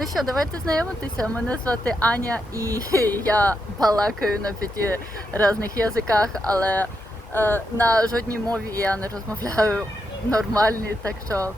Ну що, давайте знайомитися. Мене звати Аня і я балакаю на п'яти різних язиках, але е, на жодній мові я не розмовляю нормальні. Так що,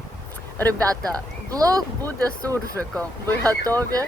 ребята, блог буде суржиком. Ви готові?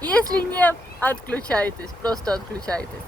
Якщо ні, відключайтесь, просто відключайтесь.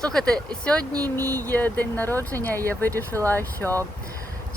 Слухайте, сьогодні мій день народження, і я вирішила, що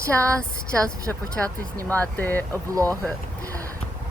час, час вже почати знімати влоги.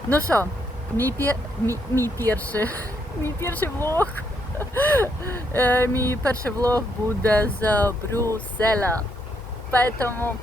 Ну що, мій, пє... мій, мій перший, мій перший влог. Е, Мій перший влог буде з Брюсселя. Поэтому,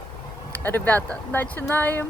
ребята, починаємо.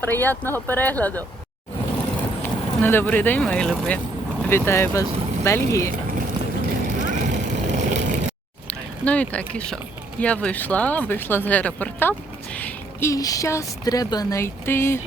Приятного перегляду. Ну, добрий день, мої любі. Вітаю вас в Бельгії. Ну і так, і що? Я вийшла, вийшла з аеропорта. І зараз треба знайти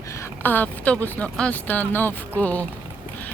автобусну остановку,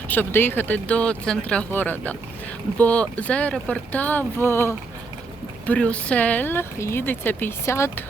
щоб доїхати до центра города. Бо з аеропорта в Брюссель їдеться 50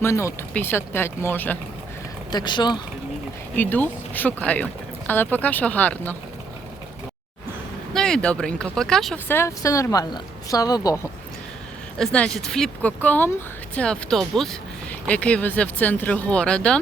минут, 55 може. Так що йду, шукаю. Але поки що гарно. Ну і добренько, поки що все, все нормально. Слава Богу. Значить, Flipco.com – це автобус, який везе в центр города.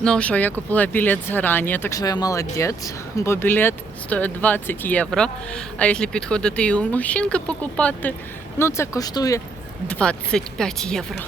Ну що, я купила білет зарані, так що я молодець, бо білет стоїть 20 євро. А якщо підходити і у мужчинки покупати, ну це коштує 25 євро.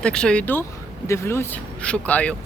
Так що йду, дивлюсь, шукаю.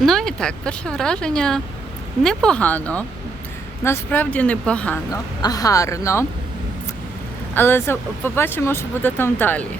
Ну і так, перше враження непогано. Насправді непогано, а гарно. Але побачимо, що буде там далі.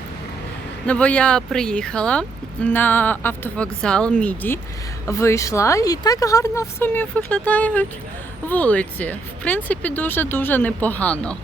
Ну, бо я приїхала на автовокзал Міді, вийшла і так гарно в сумі виглядають вулиці. В принципі, дуже-дуже непогано.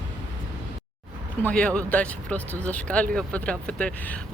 Моя удача просто зашкалює потрапити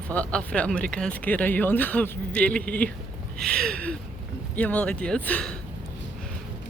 в афроамериканський район в Бельгії. Я молодець.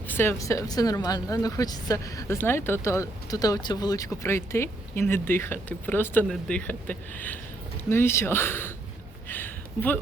Все, все, все нормально. Ну хочеться, знаєте, ото, тут оцю вуличку пройти і не дихати, просто не дихати. Ну і що?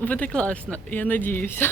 Буде класно, я надіюся.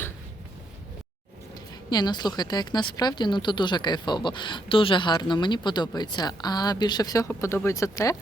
Ні, ну слухайте, як насправді, ну то дуже кайфово, дуже гарно, мені подобається. А більше всього подобається те,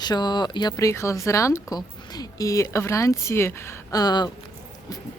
що я приїхала зранку і вранці е,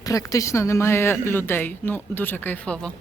практично немає людей. Ну, дуже кайфово.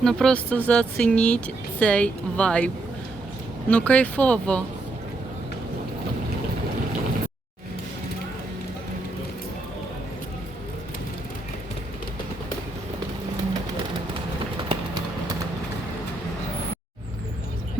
Ну просто зацініть цей вайб. Ну кайфово.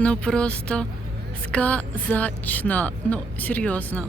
Ну просто сказачно. Ну, серйозно.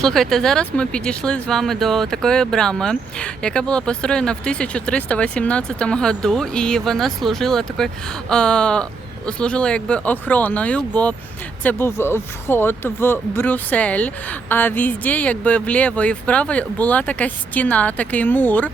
Слухайте, зараз ми підійшли з вами до такої брами, яка була построєна в 1318 году, і вона служила такою. Е, Служила якби охороною, бо це був вход в Брюссель, а везде, якби вліво і вправо була така стіна, такий мур.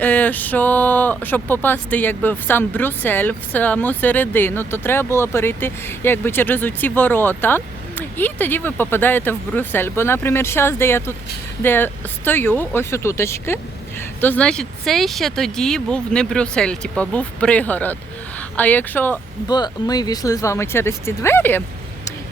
е, Що щоб попасти якби в сам Брюссель, в саму середину, то треба було перейти якби через ці ворота. І тоді ви попадаєте в Брюссель. Бо, наприклад, зараз, де я тут де я стою, ось отуточки, то значить це ще тоді був не Брюссель, типу, був пригород. А якщо б ми війшли з вами через ці двері,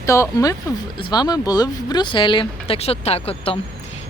то ми б з вами були в Брюсселі. Так що так от то.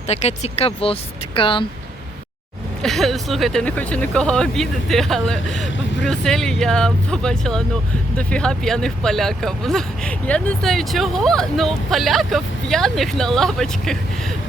Така цікавостка. Слухайте, не хочу нікого обідати, але в Брюсселі я побачила ну дофіга п'яних поляків. Ну, я не знаю чого, але поляків п'яних на лавочках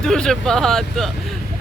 дуже багато.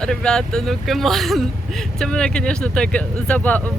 Ребята, ну камон. Це мене, звісно, так забав...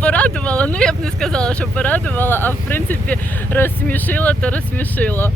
порадувало. Ну я б не сказала, що порадувало, а в принципі розсмішило, то розсмішило.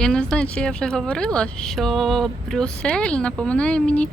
Я не знаю, чи я вже говорила, що Брюссель напоминає мені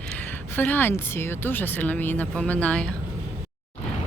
Францію. Дуже сильно мені напоминає.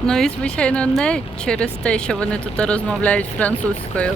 Ну і звичайно не через те, що вони тут розмовляють французькою.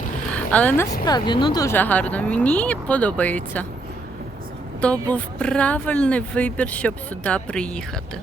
Але насправді ну дуже гарно. Мені подобається. То був правильний вибір, щоб сюди приїхати.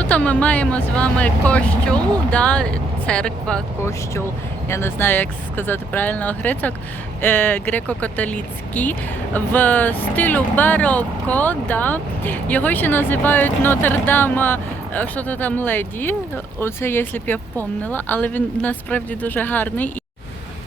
Тут ми маємо з вами кощул, да, церква, кощул. Я не знаю, як сказати правильно грецьок, е, греко-католицький в стилю бароко. Да. Його ще називають Нотр-Дам, е, що то там леді. Оце, якщо б я помнила, але він насправді дуже гарний.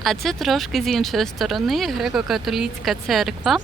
А це трошки з іншої сторони греко-католицька церква.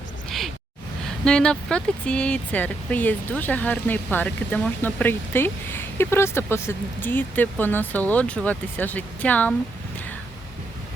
Ну і навпроти цієї церкви є дуже гарний парк, де можна прийти і просто посидіти, понасолоджуватися життям.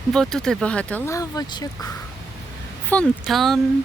Бо тут і багато лавочок, фонтан,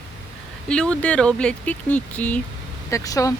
люди роблять пікніки. Так що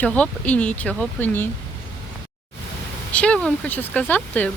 чого б і ні, чого б і ні. Що я вам хочу сказати,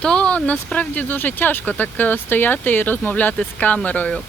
то насправді дуже тяжко так е, стояти і розмовляти з камерою.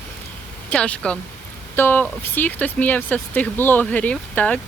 Тяжко. То всі, хто сміявся з тих блогерів, так,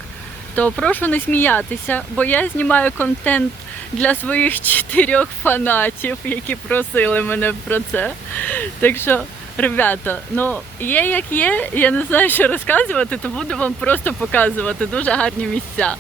то прошу не сміятися, бо я знімаю контент для своїх чотирьох фанатів, які просили мене про це. Так що, ребята, ну є як є, я не знаю, що розказувати, то буду вам просто показувати дуже гарні місця.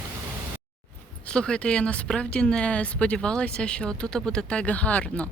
Слухайте, я насправді не сподівалася, що тут буде так гарно.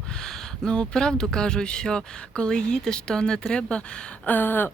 Ну, правду кажуть, що коли їдеш, то не треба. Е,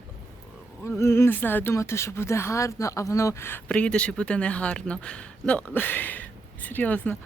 не знаю, думати, що буде гарно, а воно приїдеш і буде негарно. Ну, серйозно.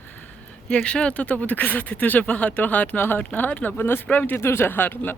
Якщо я тут буду казати дуже багато гарно, гарно, гарно, бо насправді дуже гарно.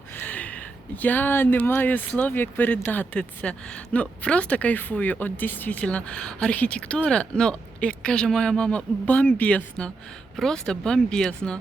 Я не маю слов, як передати це. Ну, просто кайфую, от дійсно. Архітектура, ну, як каже моя мама, бомбезна. Просто бомбезна.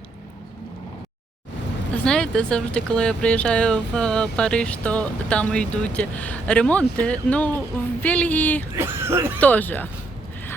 Знаєте, завжди, коли я приїжджаю в е, Париж, то там йдуть ремонти. Ну, в Бельгії теж,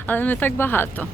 але не так багато.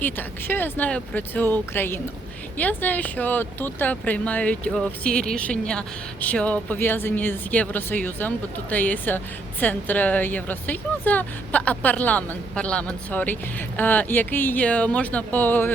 І так, що я знаю про цю країну? Я знаю, що тут е, приймають всі рішення, що пов'язані з Євросоюзом, бо тут є е, центр Євросоюзу, а парламент, парламент, sorry, е, який е, можна по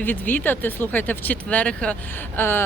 відвідати, слухайте, в четвер е,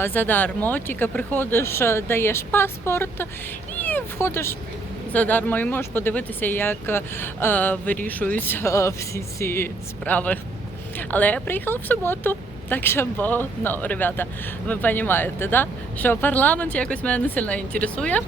задармо. Тільки приходиш, е, даєш паспорт і входиш задармо і можеш подивитися, як е, вирішуються всі ці справи. Але я приїхала в суботу. Так що, бо, ну, ребята, ви розумієте, да? що парламент якось мене не сильно інтересує.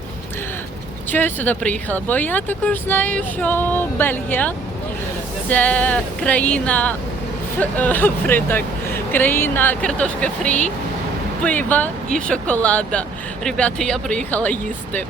Чого я сюди приїхала? Бо я також знаю, що Бельгія це країна фриток, країна картошка фрі, пива і шоколада. Ребята, я приїхала їсти.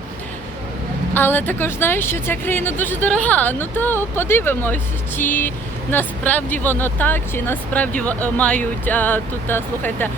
Але також знаю, що ця країна дуже дорога. Ну то подивимось, чи насправді воно так, чи насправді е, мають а, тут, а, слухайте,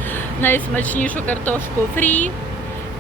найсмачнішу картошку фрі,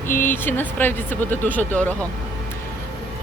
і чи насправді це буде дуже дорого.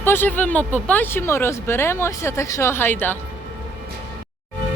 Поживемо, побачимо, розберемося, так що гайда.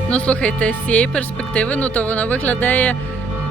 Ну слухайте, з цієї перспективи, ну то вона виглядає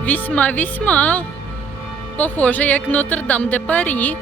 вісьма-вісьма похоже, як Нотр-Дам де Парі.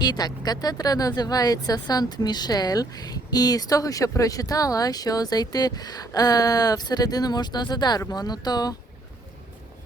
І так, катедра називається Сант-Мішель. І з того, що прочитала, що зайти е, всередину можна задармо. Ну то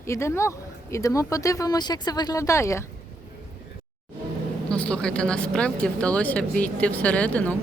ідемо, ідемо, подивимося, як це виглядає. Ну, слухайте, насправді вдалося війти всередину.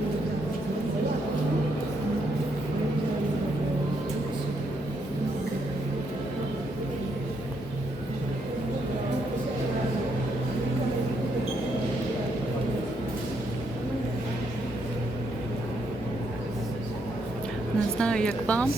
Як вам,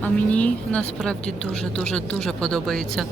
а мені насправді дуже, дуже, дуже подобається.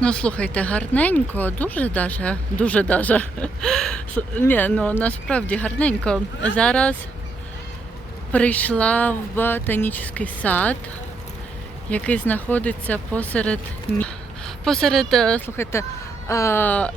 Ну, слухайте, гарненько, дуже даже, дуже даже. Ні, ну насправді гарненько. Зараз прийшла в ботанічний сад, який знаходиться посеред, посеред е, слухайте, е,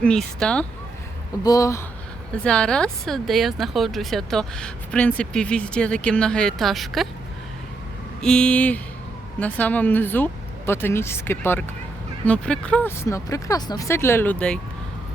міста. Бо зараз, де я знаходжуся, то в принципі везде такі многоетажки. І на самому низу ботанічний парк. Ну прекрасно, прекрасно, все для людей.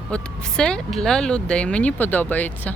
От все для людей. Мені подобається.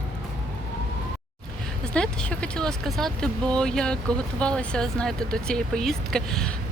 Знаєте, що хотіла сказати? Бо як готувалася, знаєте, до цієї поїздки,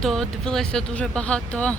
то дивилася дуже багато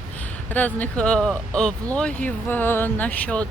різних е, е, влогів е, насчет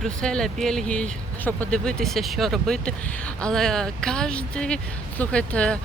Брюсселя, Бельгії, що подивитися, що робити. Але кожен, слухайте,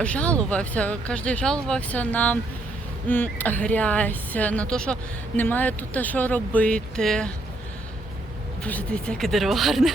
жалувався, кожен жалувався на грязь, на те, що немає тут що робити. Боже, дивіться, яке дерево гарне.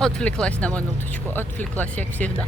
Отвлеклась на минуточку, отвлеклась, як завжди.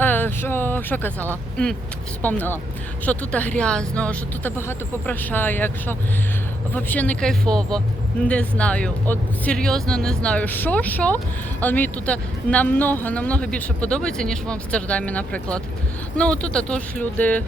Е, що, що казала? М, вспомнила, що тут грязно, що тут багато попрошаєк, що взагалі не кайфово. Не знаю. От серйозно не знаю, що, що, але мені тут намного, намного більше подобається, ніж в Амстердамі, наприклад. Ну, тут теж люди.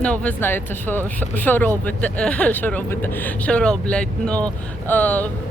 Ну, ви знаєте, що, що, що робите, що робите, що роблять, ну, е,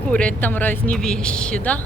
курять там різні віщі, да?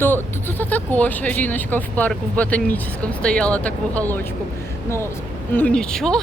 То, то тут також жіночка в парку в ботанічному стояла так в уголочку. Ну, ну нічого,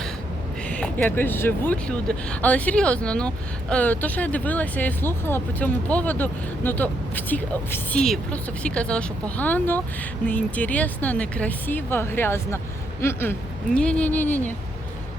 якось живуть люди. Але серйозно, ну е, то, що я дивилася і слухала по цьому поводу, ну то всі, всі, просто всі казали, що погано, неінтересно, некрасиво, грязно. М-м. Ні-ні-ні-ні.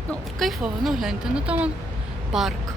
Ну, кайфово, ну гляньте, ну там парк.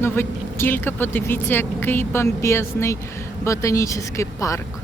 Ну ви тільки подивіться, який бомбезний ботанічний парк.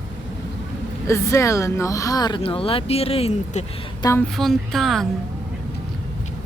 Зелено, гарно, лабіринти, там фонтан.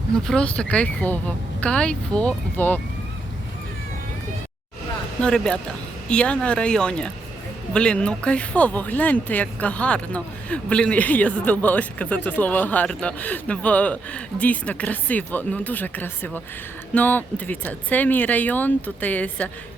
Ну просто кайфово. Кайфово. Ну, ребята, я на районі. Блін, ну кайфово, гляньте, як гарно. Блін, я, я задовбалася казати слово гарно. Ну, бо дійсно красиво, ну дуже красиво. Ну, дивіться, це мій район, тут є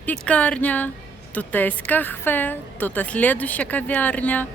пікарня, тут є кафе, тут є слідуща кав'ярня.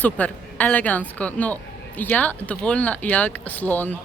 Супер, елегантсько. Ну, я довольна як слон.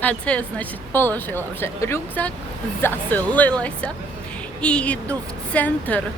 А це значить, положила вже рюкзак, заселилася і йду в центр.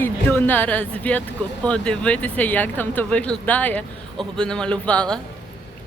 Іду на розвідку подивитися, як там то виглядає. Губи намалювала.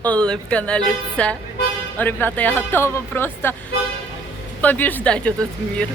Оливка на лице. Ребята, я готова просто побіждати этот мир.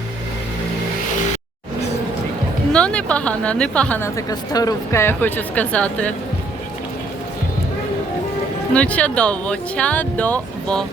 Ну, непогана, непогана така старувка, я хочу сказати. Ну, чадово, чадово.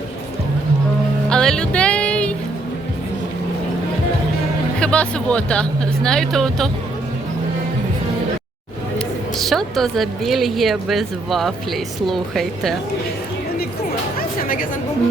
Але людей. Хіба субота, знаєте ото? Що то за Бельгія без вафлі, слухайте.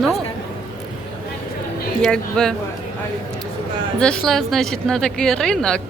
Pascal. Якби зайшла, значить, на такий ринок.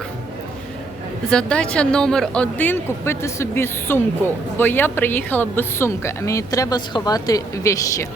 Задача номер один купити собі сумку, бо я приїхала без сумки, а мені треба сховати вещі.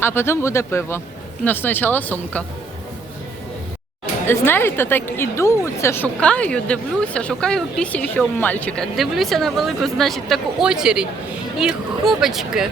А потім буде пиво. Ну, спочатку сумка. Знаєте, так іду, це шукаю, дивлюся, шукаю пісяючого мальчика. Дивлюся на велику, значить, таку очередь. І хопочки.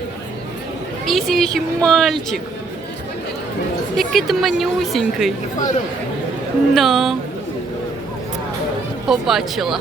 Пісяючий мальчик. Який ти манюсінький. Ну. Побачила.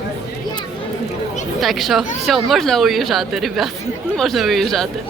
Так що все, можна уїжджати, ребят. Можна уїжджати.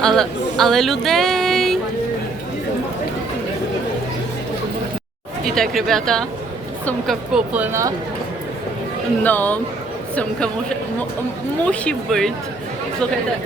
Але, але людей. І так, ребята, сумка куплена. Но сумка може, м- м- мусить бути. Слухайте,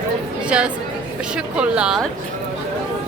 зараз шоколад,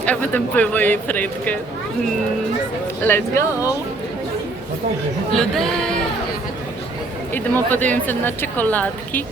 а потім пиво і фритки. М, Let's go! Людей! Ідемо подивимося на чоколадки.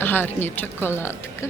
Гарні чоколадки.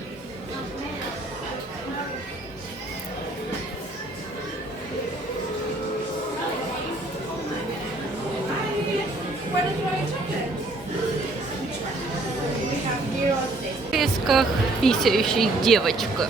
В поисках писающей девочка.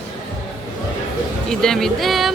Ідем, ідем.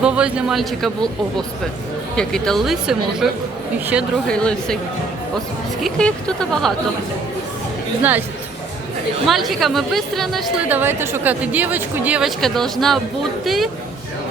Бо возле мальчика був, о господи, який то лисий мужик і ще другий лисий. Господи, скільки їх тут багато. Значить, мальчика ми швидко знайшли, давайте шукати дівчинку. Дівчинка должна бути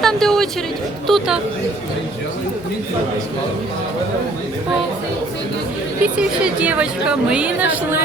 там, де очередь, тут. О. пісяюча дівчинка, ми її знайшли.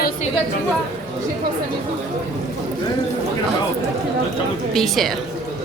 Пісяє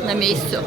на місці.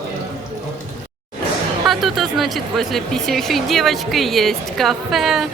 А тут, значит, возле писающей девочки есть кафе,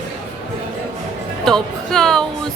топ-хаус,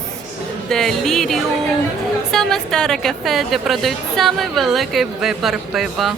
деліріум. Саме старе кафе, де продають самий великий вибір пива.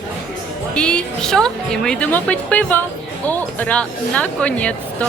І що? І ми йдемо пити пиво. Ура! Наконець-то!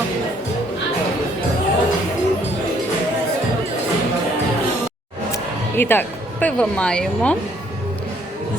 І так, пиво маємо.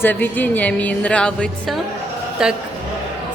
Заведення мені нравиться. Так,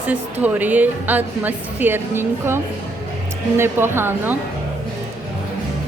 з історією, атмосферненько, непогано.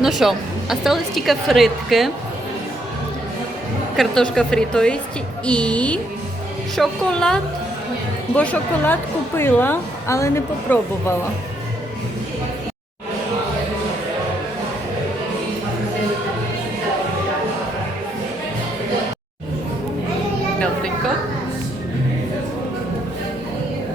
Ну що, осталось тільки фритки. Картошка фрі, то і шоколад. Бо шоколад купила, але не попробувала.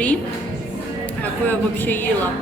Фрі, яку я взагалі їла.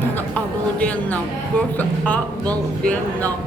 Вона обалденна. Просто обалденна.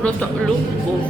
Просто любов.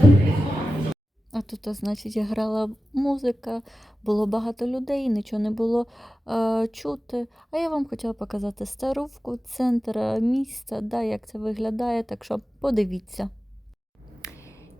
А тут, значить, грала музика, було багато людей, нічого не було е, чути. А я вам хотіла показати старувку, центр міста, да, як це виглядає, так що подивіться.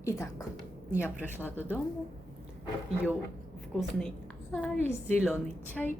І так, я прийшла додому, п'ю вкусний ай, зелений чай.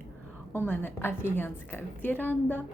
У мене офігенська віранда.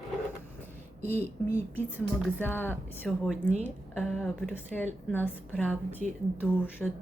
І мій підсумок за сьогодні. Е, Брюссель насправді дуже,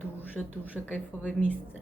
дуже, кайфове місце.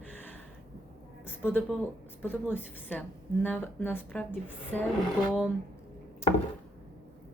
Сподобало, сподобалось все. На, насправді все, бо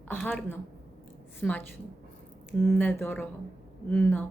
гарно, смачно, недорого. No.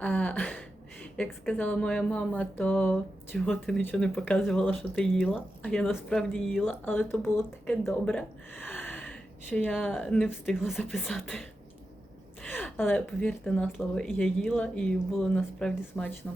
А, як сказала моя мама, то чого ти нічого не показувала, що ти їла? А я насправді їла, але то було таке добре що я не встигла записати. Але повірте на слово, я їла і було насправді смачно.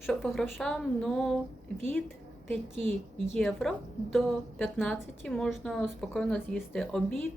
Що по грошам, ну від 5 євро до 15 можна спокійно з'їсти обід,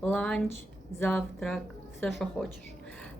ланч, завтрак, все, що хочеш.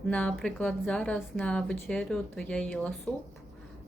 Наприклад, зараз на вечерю то я їла суп.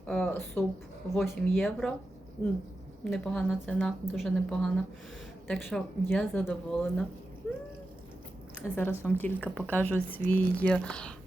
Е, Суп 8 євро. Непогана ціна, дуже непогана. Так що я задоволена. Зараз вам тільки покажу свій е,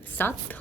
сад.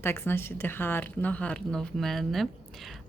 Так, значить, гарно, гарно в мене.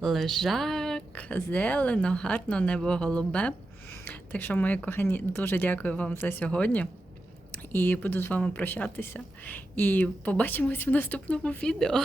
Лежак, зелено, гарно, небо голубе. Так що, мої кохані, дуже дякую вам за сьогодні. І буду з вами прощатися. І побачимось в наступному відео.